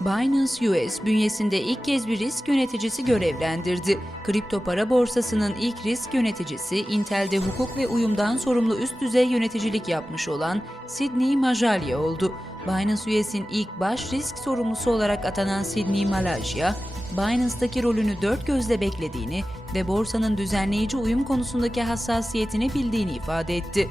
Binance US bünyesinde ilk kez bir risk yöneticisi görevlendirdi. Kripto para borsasının ilk risk yöneticisi Intel'de hukuk ve uyumdan sorumlu üst düzey yöneticilik yapmış olan Sidney Majalya oldu. Binance US'in ilk baş risk sorumlusu olarak atanan Sidney Malaysia, Binance'daki rolünü dört gözle beklediğini ve borsanın düzenleyici uyum konusundaki hassasiyetini bildiğini ifade etti.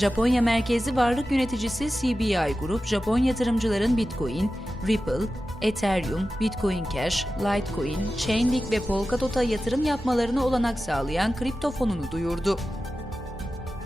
Japonya merkezli varlık yöneticisi CBI Grup, Japon yatırımcıların Bitcoin, Ripple, Ethereum, Bitcoin Cash, Litecoin, Chainlink ve Polkadot'a yatırım yapmalarına olanak sağlayan kripto fonunu duyurdu.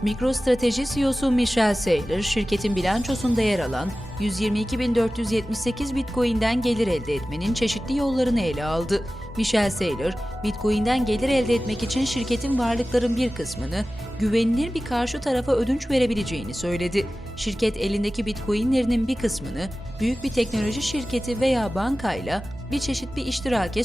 MicroStrateji CEO'su Michel Saylor, şirketin bilançosunda yer alan 122.478 Bitcoin'den gelir elde etmenin çeşitli yollarını ele aldı. Michel Saylor, Bitcoin'den gelir elde etmek için şirketin varlıkların bir kısmını güvenilir bir karşı tarafa ödünç verebileceğini söyledi. Şirket elindeki Bitcoin'lerinin bir kısmını büyük bir teknoloji şirketi veya bankayla bir çeşit bir iştirake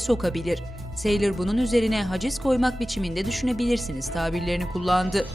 sokabilir. Saylor bunun üzerine haciz koymak biçiminde düşünebilirsiniz tabirlerini kullandı.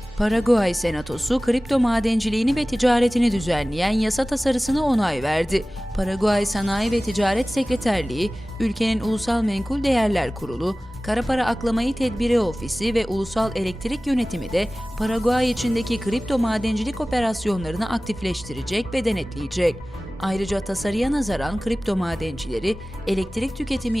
Paraguay Senatosu kripto madenciliğini ve ticaretini düzenleyen yasa tasarısına onay verdi. Paraguay Sanayi ve Ticaret Sekreterliği, ülkenin Ulusal Menkul Değerler Kurulu, Kara Para Aklamayı Tedbiri Ofisi ve Ulusal Elektrik Yönetimi de Paraguay içindeki kripto madencilik operasyonlarını aktifleştirecek ve denetleyecek. Ayrıca tasarıya nazaran kripto madencileri elektrik tüketimi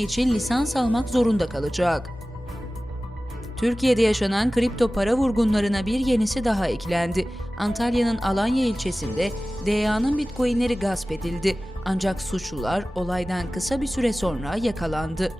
için lisans almak zorunda kalacak. Türkiye'de yaşanan kripto para vurgunlarına bir yenisi daha eklendi. Antalya'nın Alanya ilçesinde DA'nın bitcoinleri gasp edildi. Ancak suçlular olaydan kısa bir süre sonra yakalandı.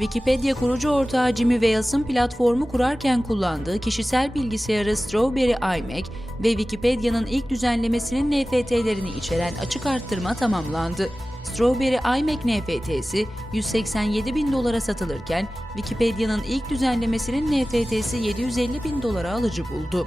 Wikipedia kurucu ortağı Jimmy Wales'ın platformu kurarken kullandığı kişisel bilgisayarı Strawberry iMac ve Wikipedia'nın ilk düzenlemesinin NFT'lerini içeren açık arttırma tamamlandı. Strawberry iMac NFT'si 187 bin dolara satılırken Wikipedia'nın ilk düzenlemesinin NFT'si 750 bin dolara alıcı buldu.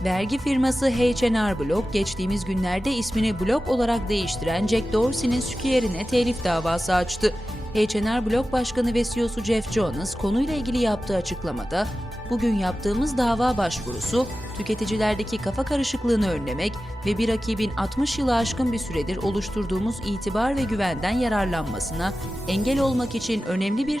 Vergi firması H&R Block geçtiğimiz günlerde ismini Block olarak değiştiren Jack Dorsey'nin sükiyerine telif davası açtı. H&R Block Başkanı ve CEO'su Jeff Jonas konuyla ilgili yaptığı açıklamada, bugün yaptığımız dava başvurusu, tüketicilerdeki kafa karışıklığını önlemek ve bir rakibin 60 yılı aşkın bir süredir oluşturduğumuz itibar ve güvenden yararlanmasına engel olmak için önemli bir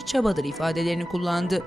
çabadır ifadelerini kullandı.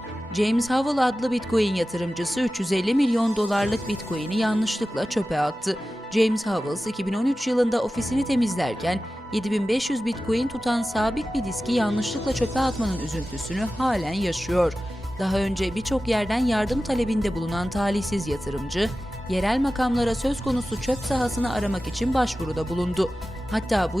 James Howell adlı Bitcoin yatırımcısı 350 milyon dolarlık Bitcoin'i yanlışlıkla çöpe attı. James Howells 2013 yılında ofisini temizlerken 7500 Bitcoin tutan sabit bir diski yanlışlıkla çöpe atmanın üzüntüsünü halen yaşıyor. Daha önce birçok yerden yardım talebinde bulunan talihsiz yatırımcı, yerel makamlara söz konusu çöp sahasını aramak için başvuruda bulundu. Hatta bu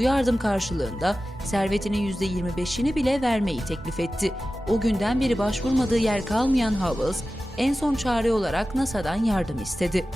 yardım karşılığında servetinin %25'ini bile vermeyi teklif etti. O günden beri başvurmadığı yer kalmayan Howells, en son çare olarak NASA'dan yardım istedi.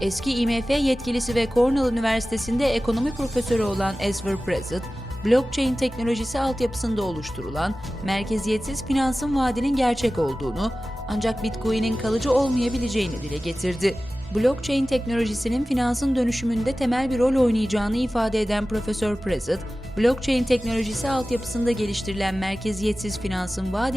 Eski IMF yetkilisi ve Cornell Üniversitesi'nde ekonomi profesörü olan Ezra Prezzett, blockchain teknolojisi altyapısında oluşturulan merkeziyetsiz finansın vaadinin gerçek olduğunu ancak Bitcoin'in kalıcı olmayabileceğini dile getirdi. Blockchain teknolojisinin finansın dönüşümünde temel bir rol oynayacağını ifade eden Profesör Prezzett, blockchain teknolojisi altyapısında geliştirilen merkeziyetsiz finansın vaat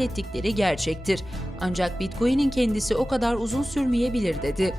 ettikleri gerçektir. Ancak Bitcoin'in kendisi o kadar uzun sürmeyebilir dedi.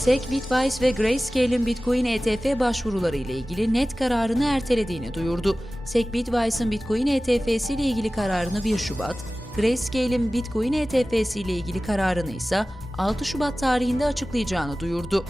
SEC, Bitwise ve Grayscale'in Bitcoin ETF başvuruları ile ilgili net kararını ertelediğini duyurdu. SEC, Bitwise'ın Bitcoin ETF'si ile ilgili kararını 1 Şubat, Grayscale'in Bitcoin ETF'si ile ilgili kararını ise 6 Şubat tarihinde açıklayacağını duyurdu.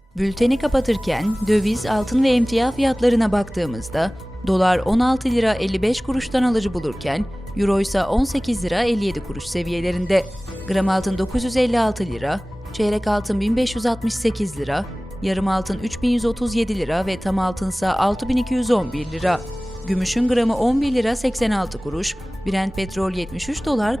Bülteni kapatırken döviz, altın ve emtia fiyatlarına baktığımızda dolar 16 lira 55 kuruştan alıcı bulurken euro ise 18 lira 57 kuruş seviyelerinde. Gram altın 956 lira, çeyrek altın 1568 lira, yarım altın 3137 lira ve tam altınsa 6211 lira. Gümüşün gramı 11 lira 86 kuruş, Brent petrol 73 dolar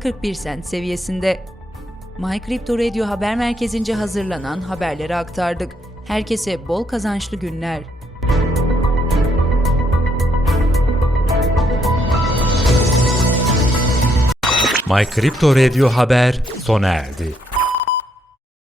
41 sent seviyesinde. My Crypto Radio haber merkezince hazırlanan haberleri aktardık. Herkese bol kazançlı günler. My Crypto Radio Haber sona erdi.